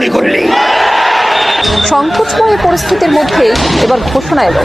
গুলি করলি। সংকটময় পরিস্থিতির মধ্যে এবার ঘোষণা এলো।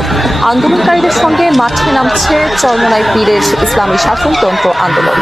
আন্দোলনকারীদের সঙ্গে মাঠে নামছে চরমনাই পীরের ইসলামী শাসনতন্ত্র আন্দোলন।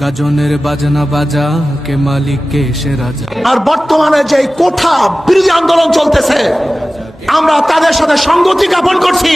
গাজনের বাজনা বাজা কে মালিক কে সে রাজা। আর বর্তমানে যে কোঠা বিরোধী আন্দোলন চলতেছে আমরা তাদের সাথে সঙ্গতি জ্ঞাপন করছি।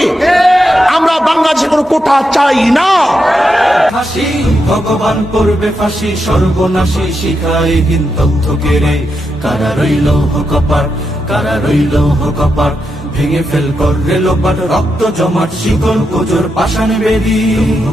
আমরা বাংলাদেশে কোনো কোঠা চাই না। ফাঁসি ভগবান করবে ফাঁসি সর্বনাশী শিখায় হীন তথ্য কেড়ে। কারা রইল কপাট কারা রইল কপাট ভেঙে ফেল করলে লোপাট রক্ত জমাট শিকল পুজোর পাষাণ বেদী।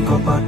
কপাট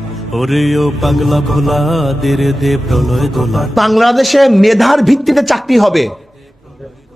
দোলা। বাংলাদেশে মেধার ভিত্তিতে চাকরি হবে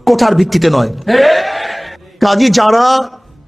কোঠার ভিত্তিতে নয়। কাজী যারা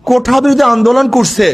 কোঠা বিরুদ্ধে আন্দোলন করছে,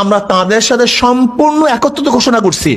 আমরা তাদের সাথে সম্পূর্ণ একত্রিত ঘোষণা করছি।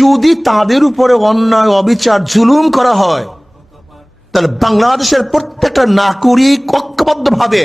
যদি তাদের উপরে অন্যায়, অবিচার, জুলুম করা হয়, তাহলে বাংলাদেশের প্রত্যেকটা নাগরিক ঐক্যবদ্ধ ভাবে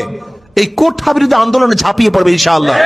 এই কোঠা বিরুদ্ধে আন্দোলনে ঝাঁপিয়ে পড়বে ইনশাআল্লাহ।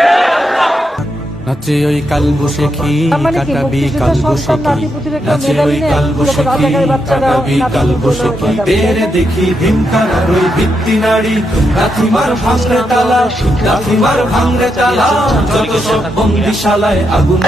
নাচে ওই কাল বসেখি তার মানে কাটাবি মুক্তিযুদ্ধ কাল সন্তান বসেখি নাতিপুতির একটা নাচে ওই নেই, কাল পুরো বসেখি রাজাকারের বাচ্চারা কাটাবি কাল নাতিপুতির বসেখি তেরে দেখি ভীমকার ওই ভিত্তি নারী। লাথিমার ভাঙরে তালা লাথিমার ভাঙরে তালা যত সব বন্দিশালায় আগুন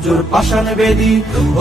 পুজোর পাষাণ বেদি।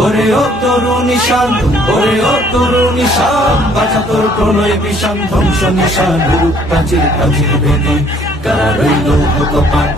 ওরে ও তরু নিশান ওরে ও তরু নিশান বাঁচা তোর প্রলয় বিষান ধ্বংস নিশান রূপ প্রাচীর প্রাচীর বেদি। কারা রইল কপাট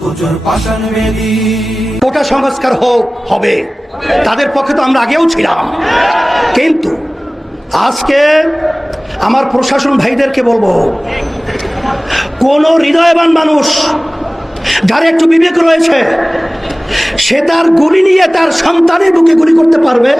পুজোর পাষাণ বেদি। কোটা সংস্কার হোক হবে। তাদের পক্ষে তো আমরা আগেও ছিলাম। কিন্তু আজকে আমার প্রশাসন ভাইদেরকে বলব, কোন হৃদয়বান মানুষ যার একটু বিবেক রয়েছে, সে তার গুলি নিয়ে তার সন্তানের বুকে গুলি করতে পারবে?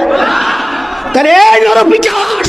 তাহলে এই নর বিকাশ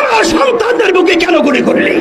আমার সন্তানদের বুকে কেন গুলি করলি?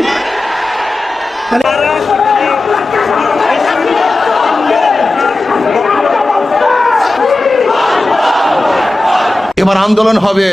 এবার আন্দোলন হবে।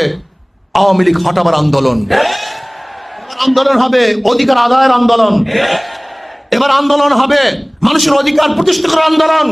আওয়ামী লীগ হটাবার আন্দোলন। আন্দোলন হবে অধিকার আদায়ের আন্দোলন। এবার আন্দোলন হবে মানুষের অধিকার প্রতিষ্ঠা করার আন্দোলন।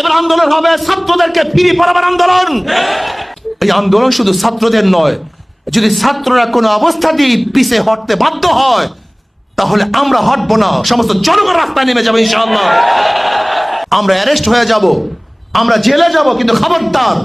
এবার আন্দোলন হবে ছাত্রদেরকে ফিরি পড়াবার আন্দোলন। এই আন্দোলন শুধু ছাত্রদের নয়, যদি ছাত্ররা কোনো অবস্থাতেই পিছে হটতে বাধ্য হয়, তাহলে আমরা হটবো না। সমস্ত জনগণ রাস্তায় নেমে যাবে ইনশাআল্লাহ। আমরা অ্যারেস্ট হয়ে যাব, আমরা জেলে যাব, কিন্তু খবরদার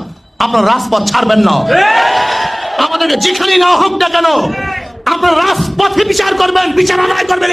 আপনার রাজপথ ছাড়বেন না। আমাদেরকে যেখানেই না হোক না কেন আপনার রাজপথে বিচার করবেন বিচার করবেন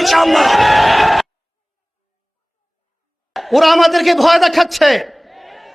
ওরা আমাদেরকে ভয় দেখাচ্ছে।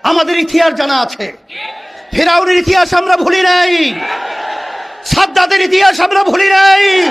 আমাদের ইতিহাস জানা আছে। ফেরাউনের ইতিহাস আমরা ভুলি নাই। সাদ্দাদের ইতিহাস আমরা ভুলি নাই।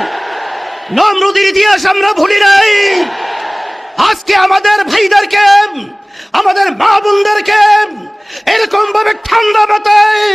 নমরুদের ইতিহাস আমরা ভুলি নাই। আজকে আমাদের ভাইদেরকে, আমাদের মা বোনদেরকে এরকম ভাবে ঠান্ডা মাথায়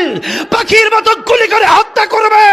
পাখির মতো গুলি করে হত্যা করবে।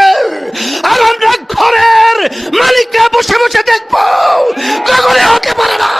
আর আমরা ঘরের মালিকরা বসে বসে দেখব। কখনো হতে পারে না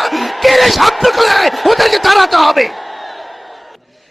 কেড়ে শব্দ করে ওদেরকে তাড়াতে হবে।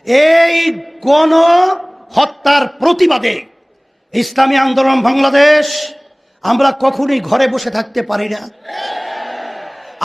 এই গণ হত্যার প্রতিবাদে ইসলামী আন্দোলন বাংলাদেশ আমরা কখনই ঘরে বসে থাকতে পারি না।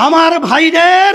আমার ভাইদের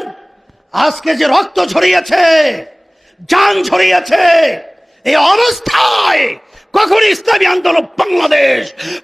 আজকে যে রক্ত ছড়িয়েছে যান ছড়িয়েছে। এই অবস্থায় কখন ইসলামী আন্দোলন বাংলাদেশ,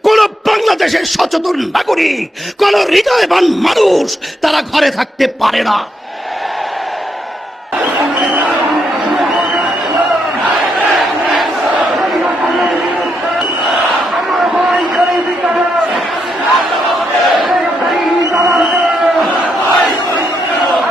কোন বাংলাদেশের সচেতন নাগরিক, কোন হৃদয়বান মানুষ তারা ঘরে থাকতে পারে না।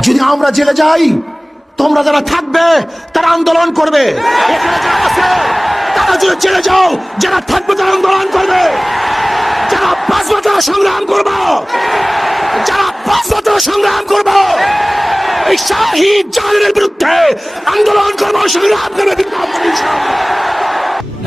যদি আমরা জেলে যাই তোমরা যারা থাকবে, তারা আন্দোলন করবে তারা যদি জেলে যাও, যারা থাকবে, তারা আন্দোলন করবে যারা পাঁচ তারা সংগ্রাম করব, যারা পাঁচ তারা সংগ্রাম করব, এই শাহী জালের বিরুদ্ধে আন্দোলন করব, সংগ্রাম করবে।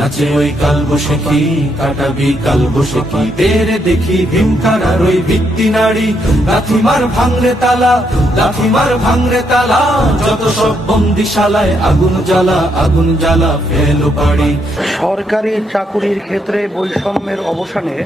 নাচে ওই কাল বসে কি কাটাবি কাল বসে কি তেরে দেখি ভীমকারার ওই ভিত্তি নারী লাথিমার ভাঙরে তালা, লাথিমার ভাঙরে তালা। যত সব বন্দিশালায় আগুন জ্বালা আগুন জ্বালা ফেলো পাড়ি সরকারি চাকুরির ক্ষেত্রে বৈষম্যের অবসানে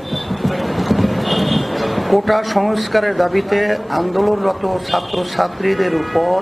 কোটা সংস্কারের দাবিতে আন্দোলনরত ছাত্রছাত্রীদের উপর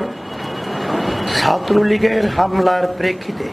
ছাত্রলীগের হামলার প্রেক্ষিতে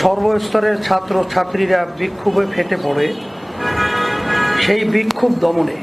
সর্বস্তরের ছাত্রছাত্রীরা বিক্ষোভে ফেটে পড়ে। সেই বিক্ষোভ দমনে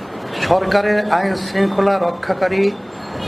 সরকারের আইন শৃঙ্খলা রক্ষাকারী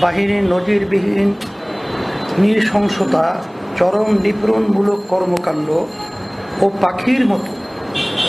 বাহিনীর নজিরবিহীন নৃশংসতা, চরম নিপীড়নমূলক কর্মকাণ্ড ও পাখির মতো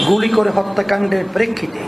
গুলি করে হত্যাকাণ্ডের প্রেক্ষিতে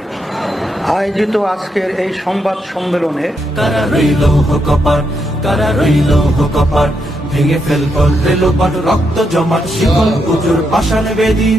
আয়োজিত আজকের এই সংবাদ সম্মেলনে কারা রইল কপার কারা রইল কপার ভেঙে ফেল করলে লোপাট রক্ত জমাট শিকল পুজোর পাষাণ বেদি।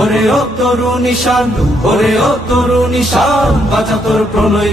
ওরে ও তরু নিশান ওরে ও তরু নিশান বাঁচা তোর প্রলয়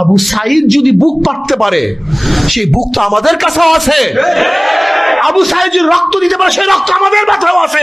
আবু সাইদ যদি বুক পাততে পারে সেই বুক তো আমাদের কাছেও আছে। আবু সাইদ যদি রক্ত দিতে পারে সেই রক্ত আমাদের ব্যথাও আছে।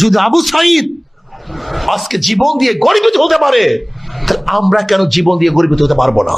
যদি আবু সাইদ আজকে জীবন দিয়ে গরিবিত হতে পারে তাহলে আমরা কেন জীবন দিয়ে গরিবিত হতে পারব না?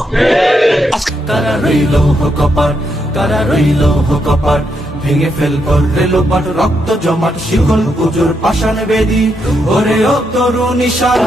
আজকে কারা রইল কপার কারা রইল কপার ভেঙে ফেল করলে লোপাট, রক্ত জমাট, শিকল পুজোর পাষাণ বেদি। ওরে ও তরু নিশান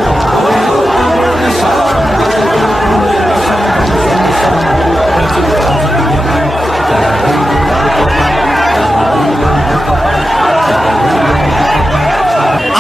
ওরে ও তরু নিশান বাঁচা তোর প্রলয় বিশাল বংশ নিশান।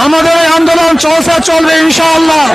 আমাদের আন্দোলন চলছে, চলবে ইনশাআল্লাহ।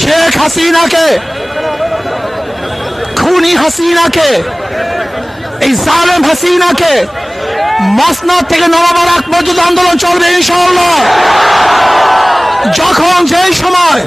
শেখ হাসিনাকে খুনি হাসিনাকে, এই জালেম হাসিনাকে, মসনাদ থেকে নবাবার এক পর্যন্ত আন্দোলন চলবে ইনশাআল্লাহ। যখন যেই সময়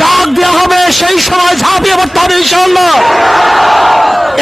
ডাক দেওয়া হবে, সেই সময় ঝাঁপিয়ে পড়তে হবে ইনশাআল্লাহ।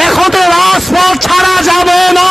এখন তো রাজপথ ছাড়া যাবে না।